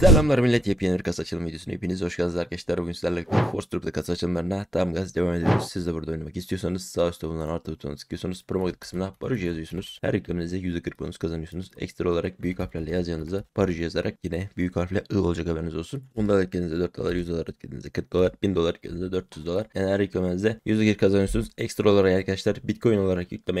Selamlar millet yepyeni bir kasa açılım videosuna hepiniz hoş geldiniz arkadaşlar. Bugün sizlerle Force Troop'ta kasa açılımlarına tam gaz devam ediyoruz. Siz de burada oynamak istiyorsanız sağ üstte bulunan artı butonuna tıklıyorsunuz. Promo kısmına Parucu yazıyorsunuz. Her yüklemenize %40 bonus kazanıyorsunuz. Ekstra olarak büyük harflerle yazacağınıza Parucu yazarak yine büyük harfle I olacak haberiniz olsun. Bunda etkinize 4 dolar, 100 dolar etkinize 40 dolar, 1000 dolar etkinize 400 dolar. Yani her yüklemenizde %40 kazanıyorsunuz. Ekstra olarak arkadaşlar Bitcoin olarak yükleme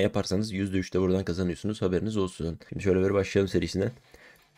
yaparsanız %3 de buradan kazanıyorsunuz. Haberiniz olsun. Şimdi şöyle bir başlayalım serisine.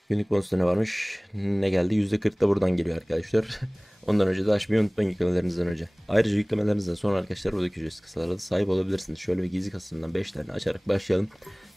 Günlük bonusta ne varmış? Ne geldi? %40 da buradan geliyor arkadaşlar. Ondan önce de açmayı unutmayın yüklemelerinizden önce. Ayrıca yüklemelerinizden sonra arkadaşlar buradaki ücretsiz kasalara da sahip olabilirsiniz. Şöyle bir gizli kasasından 5 tane açarak başlayalım.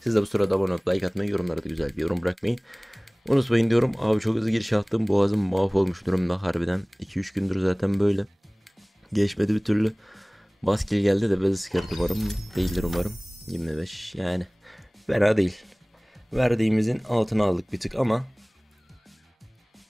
Siz de bu sırada abone olup like atmayı, yorumlara da güzel bir yorum bırakmayı unutmayın diyorum. Abi çok hızlı giriş yaptım. Boğazım mahvolmuş durumda harbiden. 2-3 gündür zaten böyle. Geçmedi bir türlü. Baskil geldi de bezi sıkardı umarım. Değildir umarım. 25 yani. Fena değil verdiğimizin altına aldık bir tık ama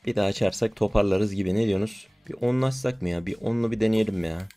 bir daha açarsak toparlarız gibi ne diyorsunuz? Bir onlaşsak mı ya? Bir onlu bir deneyelim ya.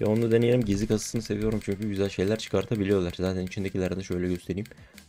Bir onlu deneyelim. Gizli kasasını seviyorum çünkü güzel şeyler çıkartabiliyorlar. Zaten içindekileri de şöyle göstereyim.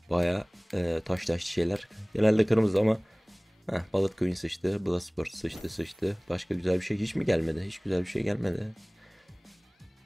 Baya e, taş taşlı şeyler. Genelde kırmızı ama Heh, Balık Queen sıçtı. Bloodsport sıçtı sıçtı. Başka güzel bir şey hiç mi gelmedi? Hiç güzel bir şey gelmedi.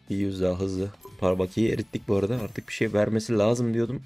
Bir yüz daha hızlı. Parbakiyi erittik bu arada. Artık bir şey vermesi lazım diyordum.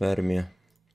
Vermiyor.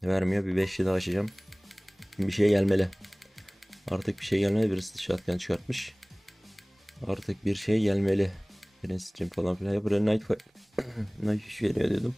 Vermiyor. Bir 5 daha açacağım. Bir şey gelmeli. Artık bir şey gelmeli. Birisi shotgun çıkartmış. Artık bir şey gelmeli. Prince Stream falan filan. Ya buraya Night. Night Fish veriyor diyordum.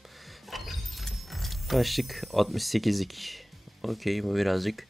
Kaçtık? 68'lik. Okey bu birazcık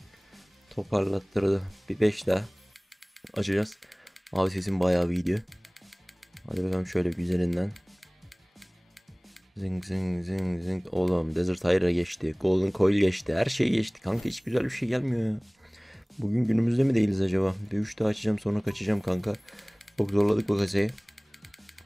toparlattırdı. Bir 5 daha açacağız. Abi sesim bayağı bir gidiyor. Hadi bakalım şöyle bir güzelinden. Zing zing zing zing. Oğlum Desert High'a geçti. Golden Coil geçti. Her şey geçti. Kanka hiç güzel bir şey gelmiyor ya. Bugün günümüzde mi değiliz acaba? Bir üç daha açacağım sonra kaçacağım kanka. Çok zorladık bu kasayı.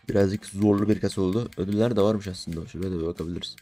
Birazcık zorlu bir kasa oldu. Ödüller de varmış aslında. Şuraya da bir bakabiliriz.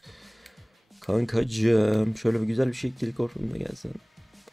Kankacığım. Şöyle bir güzel bir şey kill korkumda gelsen.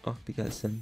Ah bir gelsen.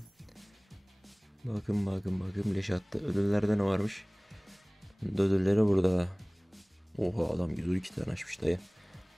Bakın bakın bakın leş attı. Ödüllerde ne varmış? Ödülleri burada. Oha adam 112 tane açmış dayı.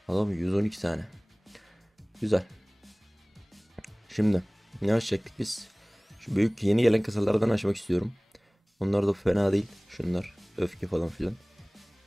Adam 112 tane. Güzel. Şimdi ne açacaktık biz? Şu büyük yeni gelen kasalardan açmak istiyorum. Onlar da fena değil. Şunlar öfke falan filan.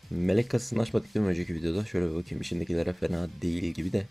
Melek kasasını açmadık değil mi önceki videoda? Şöyle bir bakayım içindekilere fena değil gibi de.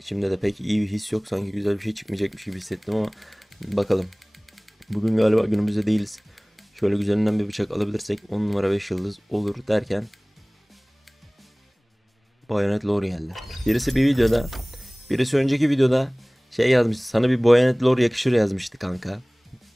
İçimde de pek iyi bir his yok. Sanki güzel bir şey çıkmayacakmış gibi hissettim ama bakalım. Bugün galiba günümüzde değiliz. Şöyle güzelinden bir bıçak alabilirsek 10 numara 5 yıldız olur derken Bayonet lore geldi. Birisi bir videoda, birisi önceki videoda şey yazmıştı. Sana bir Bayonet lore yakışır yazmıştı kanka.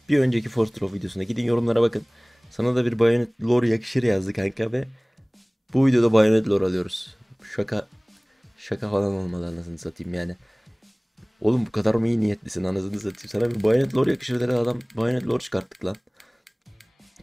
Bir önceki Force Drop videosuna gidin yorumlara bakın. Sana da bir Bayonet lore yakışır yazdı kanka ve bu videoda Bayonet lore alıyoruz. Şaka şaka falan olmadı anasını satayım yani. Oğlum bu kadar mı iyi niyetlisin anasını satayım. Sana bir Bayonet lore yakışır dedi adam. Bayonet lore çıkarttık lan.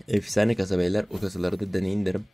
Efsane kasa beyler. O kasaları da deneyin derim.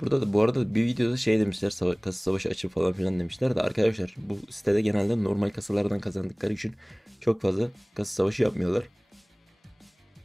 Burada da bu arada bir videoda şey demişler sava kasa savaşı açın falan filan demişler de arkadaşlar bu sitede genelde normal kasalardan kazandıkları için çok fazla kasa savaşı yapmıyorlar.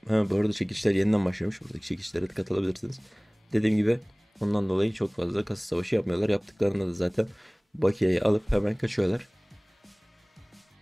Ha, bu arada çekişler yeniden başlamış. Buradaki çekişlere de katılabilirsiniz. Dediğim gibi ondan dolayı çok fazla kasa savaşı yapmıyorlar. Yaptıklarında da zaten bakiyeyi alıp hemen kaçıyorlar.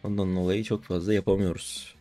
Ondan dolayı çok fazla yapamıyoruz.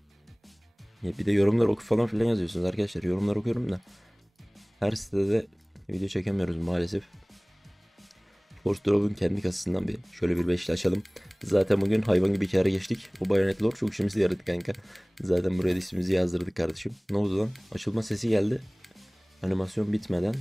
Ya bir de yorumlar oku falan filan yazıyorsunuz arkadaşlar. Yorumlar okuyorum da. Her sitede Video çekemiyoruz maalesef. Force Drop'un kendi kasasından bir şöyle bir beşli açalım. Zaten bugün hayvan gibi kâra geçtik. O bayonet lore çok işimizi yaradı kanka. Zaten buraya da ismimizi yazdırdık kardeşim. Ne oldu lan? Açılma sesi geldi. Animasyon bitmeden.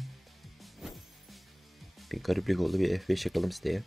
Bir gariplik oldu. Bir F5 çakalım siteye.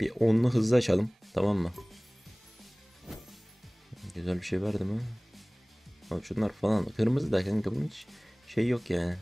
Bir onlu hızlı açalım. Tamam mı? Güzel bir şey verdi mi? Abi şunlar falan. Kırmızı da kanka bunun hiç şey yok yani.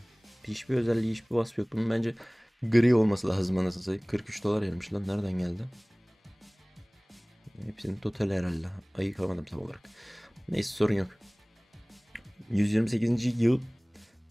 Hiçbir özelliği, hiçbir vasfı yok. Bunun bence gri olması lazım anasını satayım. 43 dolar yermiş lan. Nereden geldi? Hepsinin totali herhalde. Ayıkamadım tam olarak. Neyse sorun yok. 128. yıl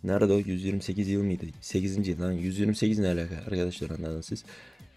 Nerede o? 128 yıl mıydı? 8. yıl lan. 128 ne alaka arkadaşlar anladınız siz.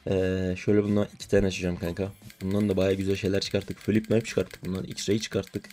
Ee, şöyle bundan iki tane açacağım kanka. Bundan da baya güzel şeyler çıkarttık. Flip map çıkarttık. Bundan X-ray çıkarttık.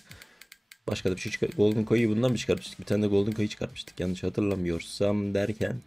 Başka da bir şey çıkar. Golden Koy'u bundan mı çıkartmıştık? Bir tane de Golden Koy'u çıkartmıştık yanlış hatırlamıyorsam derken.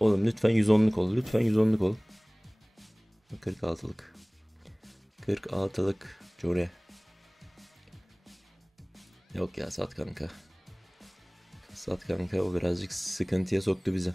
Oğlum lütfen 110'luk ol. Lütfen 110'luk ol. 46'lık. 46'lık Core. Yok ya sat kanka. Sat kanka o birazcık sıkıntıya soktu bizi.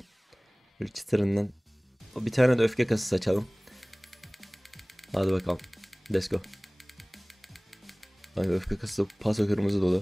Bir çıtırından. Bir tane de öfke kasası açalım. Hadi bakalım. Let's go. Ay öfke kasası paso kırmızı dolu.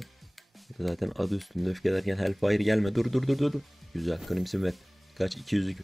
Zaten adı üstünde öfke derken Hellfire gelme. Dur dur dur dur. dur. Güzel. Crimson Red. Kaç? 200'lük.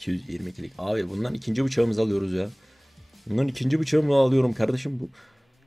222'lik. Abi bundan ikinci bıçağımızı alıyoruz ya. Bundan ikinci bıçağımı alıyorum kardeşim bu.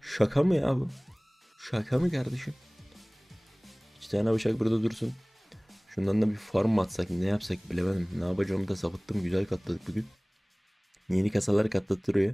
Şaka mı ya bu? Şaka mı kardeşim? İki tane bıçak burada dursun. Şundan da bir farm mı atsak ne yapsak bilemedim. Ne yapacağımı da sapıttım. Güzel katladık bugün. Yeni kasalar katlattırıyor.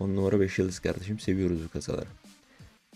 10 numara 5 yıldız kardeşim. Seviyoruz bu kasaları.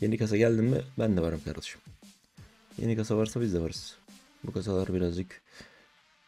Yeni kasa geldi mi ben de varım kardeşim. Yeni kasa varsa biz de varız. Bu kasalar birazcık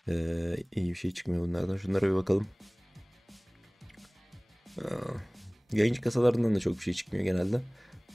eee, iyi bir şey çıkmıyor bunlardan. Şunlara bir bakalım. Genç kasalarından da çok bir şey çıkmıyor genelde.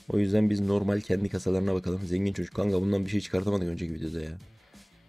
O yüzden biz normal kendi kasalarına bakalım. Zengin çocuk kanka bundan bir şey çıkartamadık önceki videoda ya.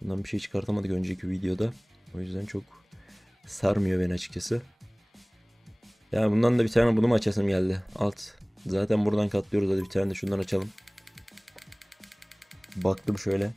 Bundan bir şey çıkartamadık önceki videoda. O yüzden çok sarmıyor beni açıkçası. Ya bundan da bir tane bunu mu açasım geldi. Alt. Zaten buradan katlıyoruz. Hadi bir tane de şundan açalım. Baktım şöyle.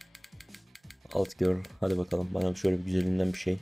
Alt girl. Hadi bakalım. Bana şöyle bir güzelinden bir şey.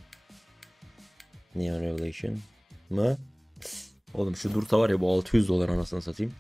Neon Revelation mı? Oğlum şu durta var ya bu 600 dolar anasını satayım.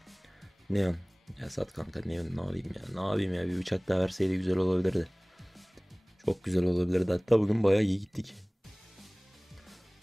Neon. Ya sat kanka Neon ne yapayım ya. Ne yapayım ya bir bıçak daha verseydi güzel olabilirdi. Çok güzel olabilirdi. Hatta bugün bayağı iyi gittik.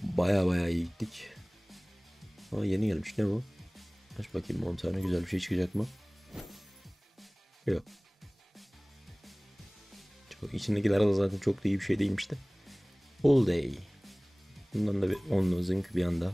Bayağı bayağı iyi gittik. Aa yeni gelmiş ne bu? Aç bakayım 10 tane güzel bir şey çıkacak mı? Yok. Çok, içindekiler de zaten çok da iyi bir şey değilmiş de. All day. Bundan da bir 10 zınk bir anda.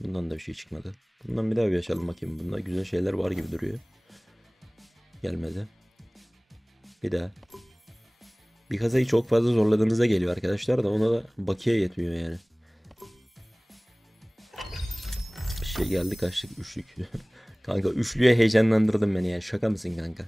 Bundan da bir şey çıkmadı. Bundan bir daha bir açalım bakayım. Bunda güzel şeyler var gibi duruyor. Gelmedi. Bir daha. Bir kasayı çok fazla zorladığınızda geliyor arkadaşlar da ona da bakiye yetmiyor yani. Şey geldi kaçtık üçlük. kanka üçlüye heyecanlandırdın beni ya. Şaka mısın kanka?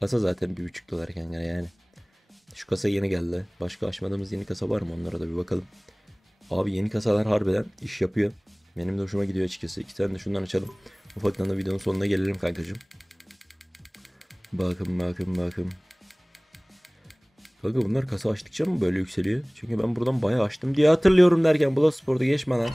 Kasa zaten bir buçuk dolar kanka yani. Şu kasa yeni geldi. Başka açmadığımız yeni kasa var mı? Onlara da bir bakalım. Abi yeni kasalar harbiden iş yapıyor. Benim de hoşuma gidiyor açıkçası. İki tane de şundan açalım. Ufaktan da videonun sonuna gelelim kankacığım. Bakın bakın bakın. Kanka bunlar kasa açtıkça mı böyle yükseliyor? Çünkü ben buradan bayağı açtım diye hatırlıyorum derken Bloodsport'a geçme lan.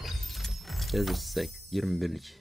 Stack 21'lik.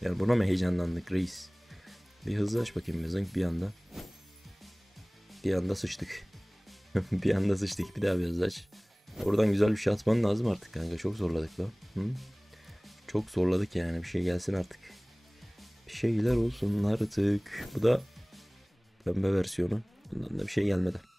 Yani buna mı heyecanlandık reis? Bir hızlı aç bakayım Mezank bir anda. Bir anda sıçtık. bir anda sıçtık bir daha bir hızlı aç. Oradan güzel bir şey atman lazım artık kanka. Çok zorladık lan. Hı? Çok zorladık yani bir şey gelsin artık. Bir şeyler olsun artık. Bu da pembe versiyonu. Bundan da bir şey gelmedi.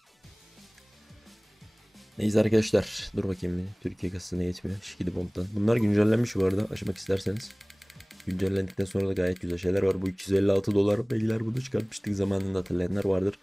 Neyse arkadaşlar. Dur bakayım bir. Türkiye kasasına yetmiyor. Şikidi bomb'dan. Bunlar güncellenmiş bu arada. Açmak isterseniz. Güncellendikten sonra da gayet güzel şeyler var. Bu 256 dolar. Beyler bunu çıkartmıştık zamanında hatırlayanlar vardır.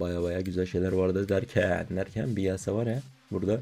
Baya baya güzel şeyler vardı derken derken bir yasa var ya. Burada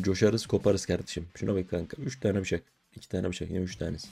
coşarız koparız kardeşim. Şuna bak kanka. 3 tane bıçak. 2 tane bıçak. Yine 3 tanesi.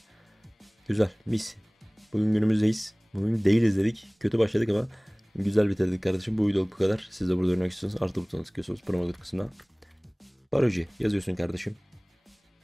Güzel. Mis. Bugün günümüzdeyiz. Bugün değiliz dedik. Kötü başladık ama güzel bitirdik kardeşim. Bu video bu kadar. Siz de burada oynamak istiyorsanız artı butonu tıklıyorsunuz. Promo kısmına. Paroji yazıyorsun kardeşim.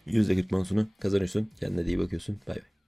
%40 mansunu kazanıyorsun. Kendine de iyi bakıyorsun. Bay bay.